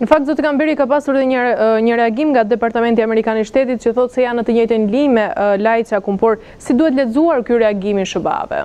Në fakt, zoti Kamberi ka pasur dhe një, një reagim nga Departamenti Amerikan i Shtetit që thotë se janë në të njëjtën linjë me Lajçakun, por si duhet lexuar ky reagim i SHBA-ve?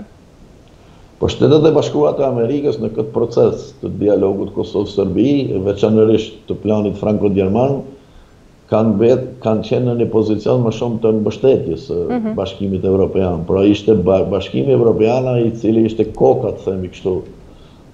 Po Shtetet e Bashkuara të Amerikës në këtë proces të dialogut Kosovë-Serbi, veçanërisht të planit franko-gjerman, kanë mbet, kanë qenë në një pozicion më shumë të mbështetjes së mhm. Bashkimit Evropian. Pra ishte Bashkimi Evropian i cili ishte koka, të themi kështu,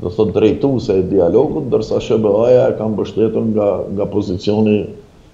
do të thotë drejtuese e dialogut, ndërsa SHBA-ja e kanë mbështetur nga nga pozicioni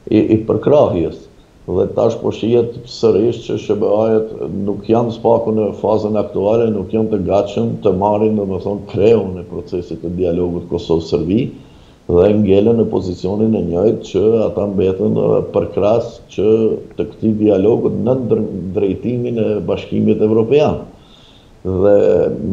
i, i përkrahjes. Dhe tash po shihet sërish që SHBA-jet nuk janë së paku në fazën aktuale, nuk janë të gatshëm të marrin, domethënë, kreun e procesit të dialogut Kosovë-Serbi, dhe ngelen në pozicionin e njëjtë që ata mbeten përkrahës që të këtij dialogu nën drejtimin e Bashkimit Evropian. Dhe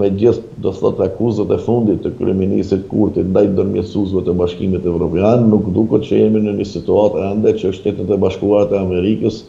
megjithë, do të thotë, akuzat e fundit të kryeministrit Kurti ndaj ndërmjetësuesve të Bashkimit Evropian, nuk duket që jemi në një situatë ende që Shtetet e Bashkuara të Amerikës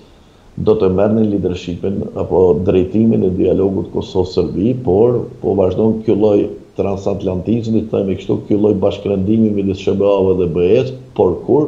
Do të merrnin lidershipin apo drejtimin e dialogut Kosovë-Serbi, por po vazhdon ky lloj transatlantizmi, themi kështu, ky lloj bashkërendimi midis SHBA-ve dhe BE-së, por kur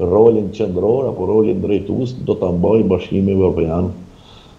rolin qendror apo rolin drejtues do ta mbajë Bashkimi Evropian,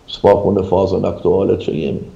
së paku në fazën aktuale që jemi.